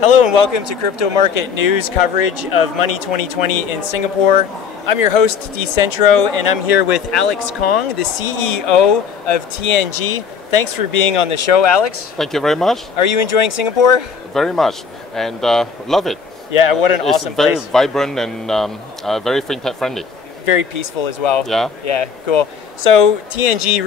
Hello and welcome to Crypto Market News coverage of Money 2020 in Singapore. I'm your host, Decentro, and I'm here with Alex Kong, the CEO of TNG. Thanks for being on the show, Alex. Thank you very much. Are you enjoying Singapore? Very much, and uh, love it. Yeah, what an it's awesome very place. vibrant and um, uh, very fintech friendly. Very peaceful as well. Yeah. Yeah, cool. So TNG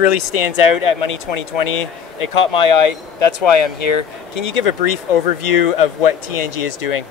really stands out at Money 2020. It caught my eye. That's why I'm here. Can you give a brief overview of what TNG is doing?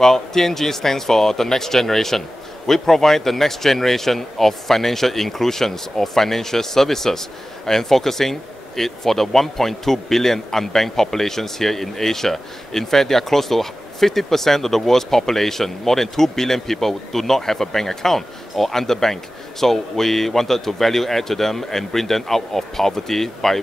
Well, TNG stands for the next generation. We provide the next generation of financial inclusions or financial services and focusing it for the 1.2 billion unbanked populations here in Asia. In fact, they are close to 50% of the world's population, more than 2 billion people, do not have a bank account or underbank. So we wanted to value add to them and bring them out of poverty by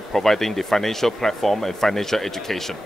providing the financial platform and financial education.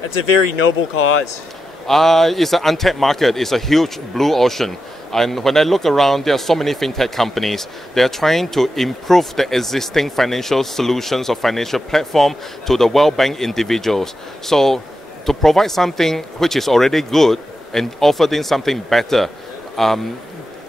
That's a very noble cause. Uh, it's an untapped market. It's a huge blue ocean. And when I look around, there are so many fintech companies. They're trying to improve the existing financial solutions or financial platform to the well-banked individuals. So to provide something which is already good and offer them something better, um,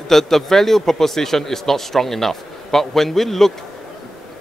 the, the value proposition is not strong enough. But when we look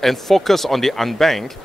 and focus on the unbanked,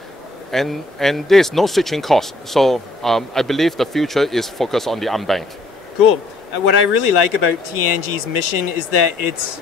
and, and there's no switching cost. So um, I believe the future is focused on the unbanked. Cool. Uh, what I really like about TNG's mission is that it's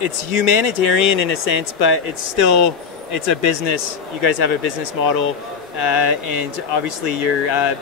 it's humanitarian in a sense, but it's still it's a business. You guys have a business model, uh, and obviously you're uh,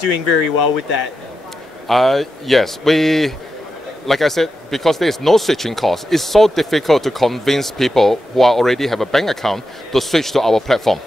doing very well with that. Uh, yes, we, like I said, because there is no switching cost, it's so difficult to convince people who already have a bank account to switch to our platform.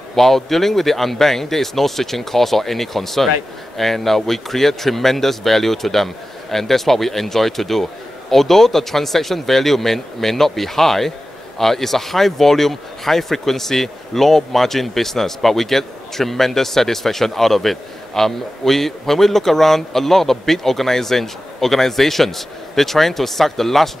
While dealing with the unbanked, there is no switching cost or any concern, Right. and uh, we create tremendous value to them, and that's what we enjoy to do. Although the transaction value may, may not be high, uh, it's a high volume, high frequency, low margin business, but we get tremendous satisfaction out of it. Um, we, when we look around, a lot of the big organization, organizations, they're trying to suck the last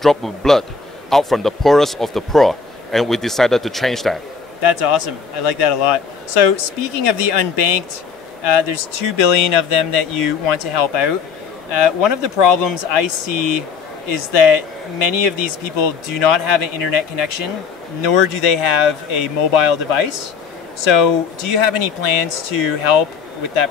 drop of blood out from the poorest of the poor, and we decided to change that. That's awesome. I like that a lot. So speaking of the unbanked, uh, there's two billion of them that you want to help out. Uh, one of the problems I see is that many of these people do not have an internet connection, nor do they have a mobile device. So, do you have any plans to help with that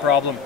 problem?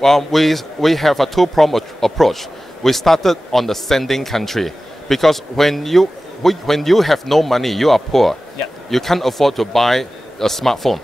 Well, we, we have a two-pronged approach. We started on the sending country because when you, we, when you have no money, you are poor. Yeah. You can't afford to buy a smartphone.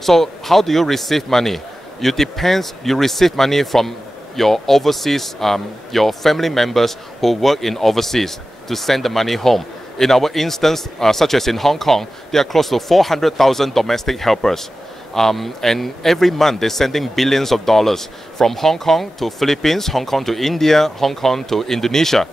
So how do you receive money? You depends. You receive money from your overseas, um, your family members who work in overseas to send the money home. In our instance, uh, such as in Hong Kong, there are close to 400,000 domestic helpers. Um, and every month they're sending billions of dollars from Hong Kong to Philippines, Hong Kong to India, Hong Kong to Indonesia.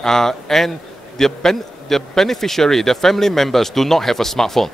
Uh, and the, ben- the beneficiary, the family members do not have a smartphone.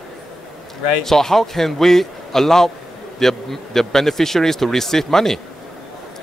Right. So how can we allow the, the beneficiaries to receive money?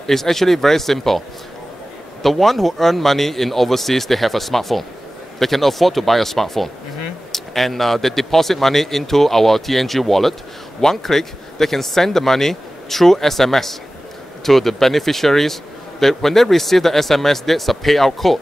It's actually very simple. The one who earn money in overseas, they have a smartphone. They can afford to buy a smartphone. And uh, they deposit money into our TNG wallet. One click, they can send the money through SMS to the beneficiaries. They, when they receive the SMS, there's a payout code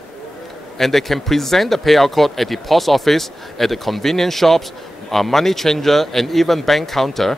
and they can present the payout code at the post office, at the convenience shops, uh, money changer, and even bank counter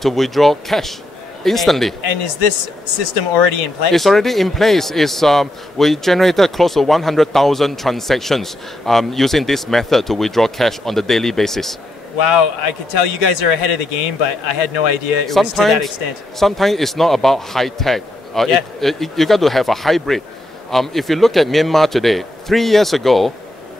to withdraw cash instantly. And, and is this system already in place? It's already in place. It's, um, we generated close to 100,000 transactions um, using this method to withdraw cash on the daily basis. Wow, I could tell you guys are ahead of the game, but I had no idea it was to that extent. Sometimes it's not about high tech. Uh, Yeah. it- it- you got to have a hybrid. Um, if you look at Myanmar today, three years ago,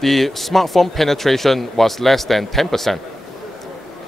the smartphone penetration was less than 10%.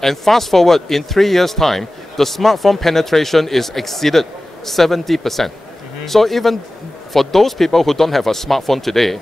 And fast forward in three years' time, the smartphone penetration is exceeded 70%. percent So even for those people who don't have a smartphone today,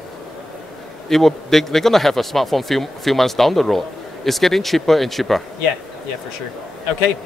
it will, they, they're going to have a smartphone few, few months down the road. It's getting cheaper and cheaper. Yeah, yeah, for sure. Okay.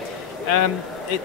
Um, it,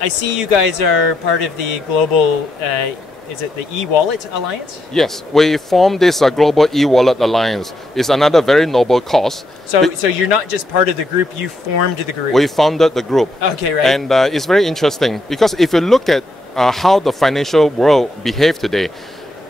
I see you guys are part of the global uh, is it the e-wallet alliance? Yes, we formed this uh, global e-wallet alliance. It's another very noble cause. So, Be- so you're not just part of the group; you formed the group. we founded the group. Okay, right. And uh, it's very interesting because if you look at uh, how the financial world behave today,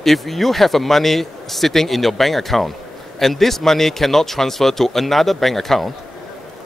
if you have a money sitting in your bank account and this money cannot transfer to another bank account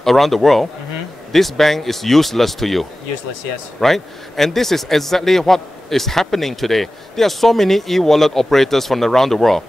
around the world, Mm-hmm. this bank is useless to you Useless, yes. right? And this is exactly what is happening today. There are so many e-wallet operators from around the world,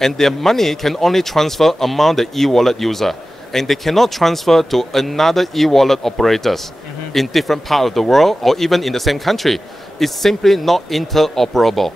and their money can only transfer among the e-wallet user, and they cannot transfer to another e-wallet operators mm-hmm. in different part of the world or even in the same country. It's simply not interoperable.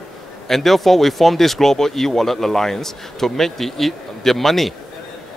And therefore, we formed this global e-wallet alliance to make the, e- the money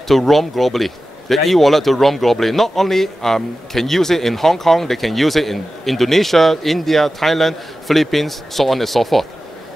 to roam globally. The Right. e-wallet to roam globally. Not only um, can use it in Hong Kong, they can use it in Indonesia, India, Thailand, Philippines, so on and so forth.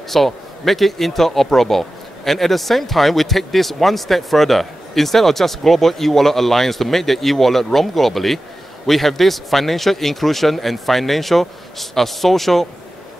So make it interoperable. And at the same time, we take this one step further. Instead of just global e-wallet alliance to make the e-wallet roam globally, we have this financial inclusion and financial uh, social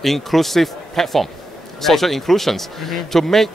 inclusive platform, social inclusions, to make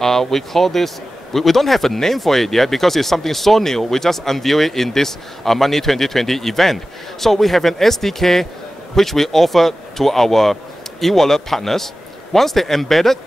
uh, we call this we, we don't have a name for it yet because it's something so new. We just unveil it in this uh, money 2020 event. So we have an sdk which we offer to our e-wallet partners. Once they embed it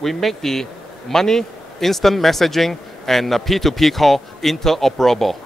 we make the money instant messaging and uh, p2p call interoperable.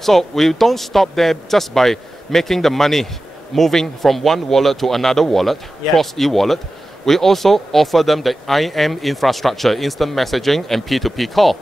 So we don't stop there just by making the money moving from one wallet to another wallet Yeah. cross e-wallet we also offer them the IM infrastructure, instant messaging, and P2P call.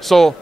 So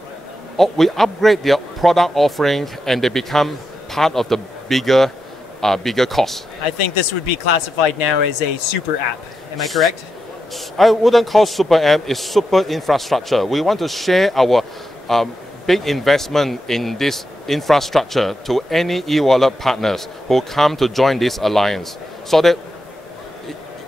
we upgrade their product offering and they become part of the bigger, uh, bigger cost. I think this would be classified now as a super app. Am I correct? I wouldn't call super app, it's super infrastructure. We want to share our um, big investment in this infrastructure to any e-wallet partners who come to join this alliance so that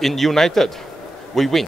in United we win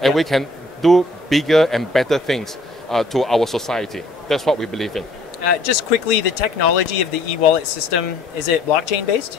and Yeah. we can do bigger and better things uh, to our society. That's what we believe in. Uh, just quickly, the technology of the e-wallet system is it blockchain based?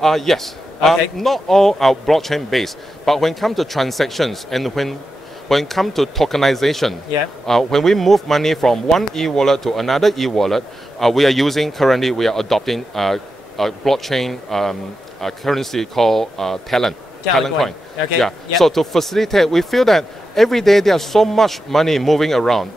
Uh, yes. Okay. Um, not all are blockchain based, but when it comes to transactions and when when it comes to tokenization, Yeah. uh, when we move money from one e-wallet to another e-wallet, uh, we are using currently we are adopting uh, a blockchain um, a currency called uh, Talent. Coin. Okay. Yeah. Yep. So to facilitate, we feel that every day there's so much money moving around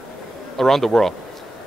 around the world.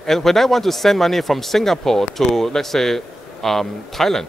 And when I want to send money from Singapore to, let's say, um, Thailand,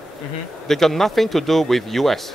they got nothing to do with US.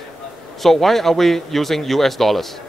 So why are we using US dollars?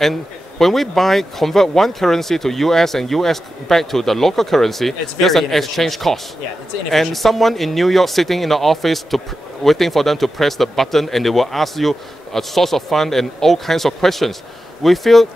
And when we buy, convert one currency to US and US back to the local currency, It's there's an exchange cost. Yeah, it's inefficient. And someone in New York sitting in the office to waiting for them to press the button and they will ask you a source of fund and all kinds of questions. We feel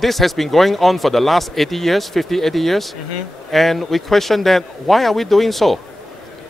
this has been going on for the last 80 years, 50, 80 years. Mm-hmm. And we question that why are we doing so?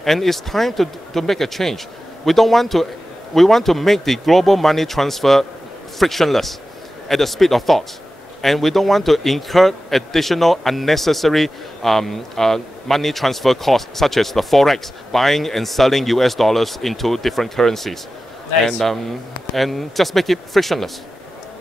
And it's time to, to make a change. We don't want to, we want to make the global money transfer frictionless at the speed of thought. And we don't want to incur additional unnecessary um, uh, money transfer costs, such as the forex, buying and selling US dollars into different currencies. Nice. And, um, and just make it frictionless.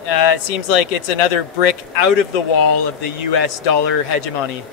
Uh, it seems like it's another brick out of the wall of the U.S. dollar hegemony.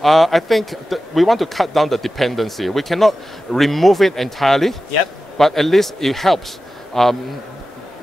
Uh, I think we want to cut down the dependency. We cannot remove it entirely, Yep. but at least it helps um,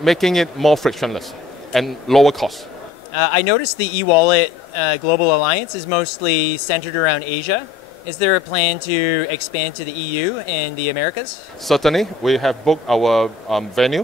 making it more frictionless and lower cost. Uh, I noticed the e-wallet uh, global alliance is mostly centered around Asia. Is there a plan to expand to the EU and the Americas? Certainly, we have booked our um, venue.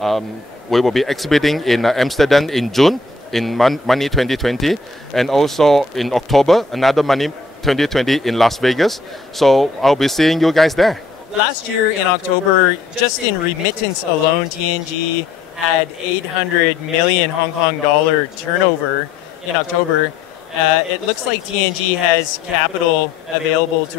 Um, we will be exhibiting in uh, Amsterdam in June in Mon- Money 2020, and also in October another Money 2020 in Las Vegas. So I'll be seeing you guys there. Last year in October, just in remittance alone, TNG had 800 million Hong Kong dollar turnover in October. Uh, it looks like TNG has capital available to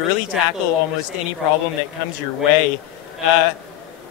really tackle almost any problem that comes your way. Uh,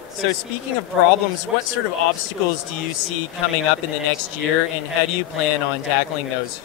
so, speaking of problems, what sort of obstacles do you see coming up in the next year, and how do you plan on tackling those?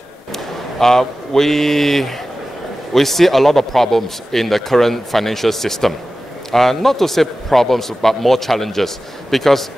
Uh, we we see a lot of problems in the current financial system. Uh, not to say problems, but more challenges, because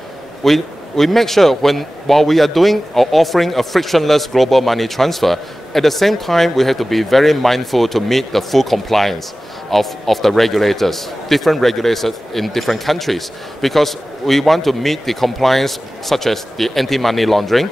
we we make sure when while we are doing or offering a frictionless global money transfer, at the same time we have to be very mindful to meet the full compliance of, of the regulators, different regulators in different countries, because we want to meet the compliance such as the anti-money laundering,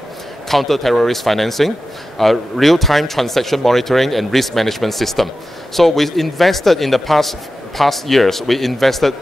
counter-terrorist financing, uh, real-time transaction monitoring and risk management system. So we invested in the past past years, we invested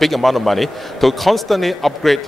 big amount of money to constantly upgrade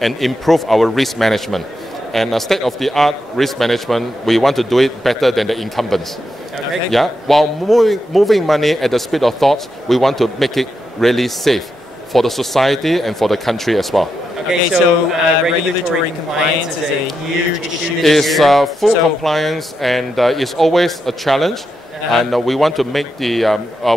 and improve our risk management. And a state-of-the-art risk management, we want to do it better than the incumbents. Okay. Yeah. While moving, moving money at the speed of thought, we want to make it really safe for the society and for the country as well. Okay, so uh, regulatory compliance is a huge issue this It's uh, full so compliance and uh, it's always a challenge. Uh-huh. And uh, we want to make the, um, uh,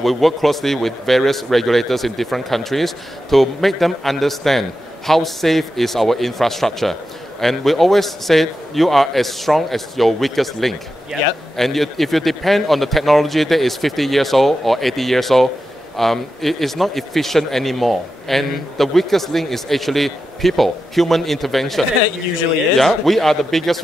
we work closely with various regulators in different countries to make them understand how safe is our infrastructure. And we always say you are as strong as your weakest link. Yep. And you, if you depend on the technology that is 50 years old or 80 years old, um, it is not efficient anymore. And mm-hmm. the weakest link is actually people, human intervention. usually is. Yeah, we are the biggest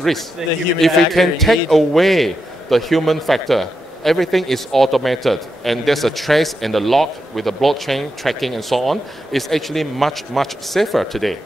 risk. The if we can take away the human factor, everything is automated and there's a trace and the log with the blockchain tracking and so on is actually much much safer today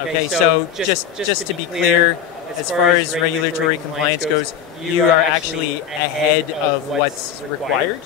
Okay, so just, just to be clear, as far as regulatory compliance goes, you are actually ahead of what's required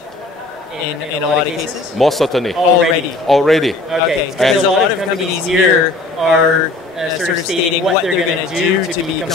in, in a lot of cases? Most certainly. Already? Already. Okay, because a lot of companies here are uh, sort of stating what they're going to do to be compliant.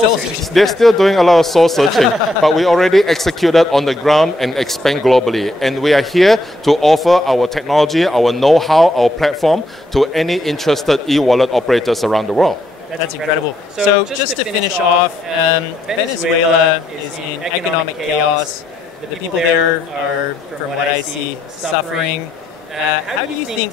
Soul searching. They're still doing a lot of soul searching, but we already executed on the ground and expand globally. And we are here to offer our technology, our know-how, our platform to any interested e-wallet operators around the world. That's incredible. So, just to finish off, um, Venezuela is in economic chaos. The people there are, from what I see, suffering. Uh, how do you think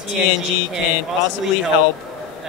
TNG can possibly help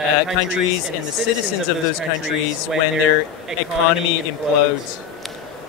uh, countries and the citizens of those countries when their economy implodes?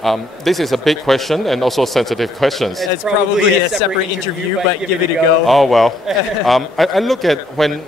Um, this is a big question and also sensitive questions. It's probably a separate interview, but give it a go. Oh well, um, I, I, look at when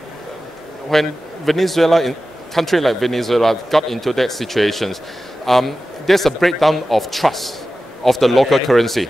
when Venezuela, in country like Venezuela, got into that situations. Um, there's a breakdown of trust of the okay. local currency.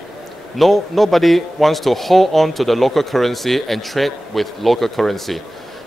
No, nobody wants to hold on to the local currency and trade with local currency.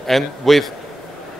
And with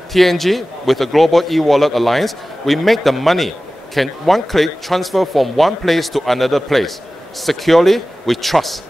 TNG, with the Global E-Wallet Alliance, we make the money can one click transfer from one place to another place securely with trust.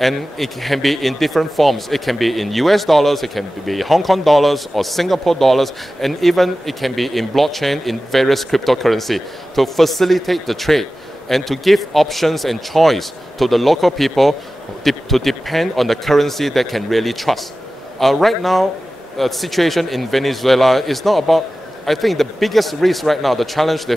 And it can be in different forms. It can be in US dollars, it can be Hong Kong dollars or Singapore dollars, and even it can be in blockchain in various cryptocurrency to facilitate the trade and to give options and choice to the local people to depend on the currency they can really trust. Uh, right now, uh, situation in Venezuela is not about, I think the biggest risk right now, the challenge they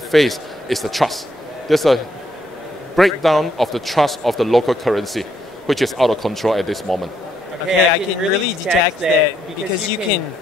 face is the trust. There's a breakdown of the trust of the local currency, which is out of control at this moment. Okay, I can really detect that because you can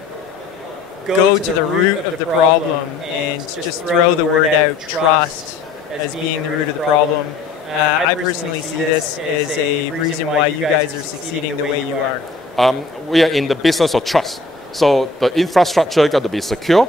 go to the root of the problem and just throw the word out, trust, as being the root of the problem. Uh, I personally see this as a reason why you guys are succeeding the way you are. Um, we are in the business of trust. So the infrastructure got to be secure.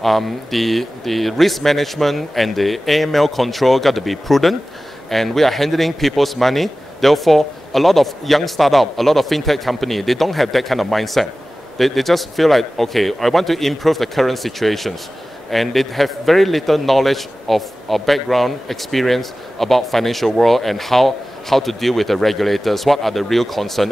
Um, the, the risk management and the AML control got to be prudent. And we are handling people's money. Therefore, a lot of young startup, a lot of fintech company, they don't have that kind of mindset. They, they just feel like, okay, I want to improve the current situations. And they have very little knowledge of or background experience about financial world and how, how to deal with the regulators, what are the real concern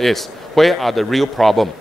is, where are the real problem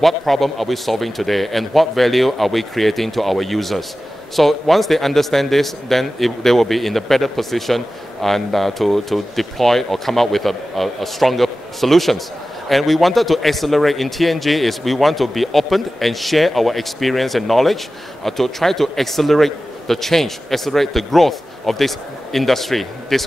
what problem are we solving today and what value are we creating to our users. So once they understand this, then it, they will be in a better position and uh, to, to deploy or come up with a, a, a, stronger solutions. And we wanted to accelerate in TNG is we want to be open and share our experience and knowledge uh, to try to accelerate the change, accelerate the growth of this industry, this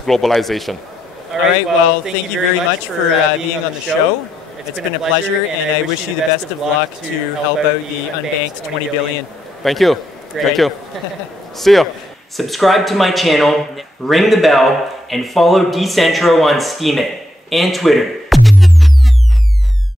globalization. All right, well, thank you very much for uh, being on the show it's been a pleasure, and I wish you the best of luck to help out the unbanked 20 billion. Thank you. Thank you. See you. Subscribe to my channel, ring the bell, and follow Decentro on Steemit and Twitter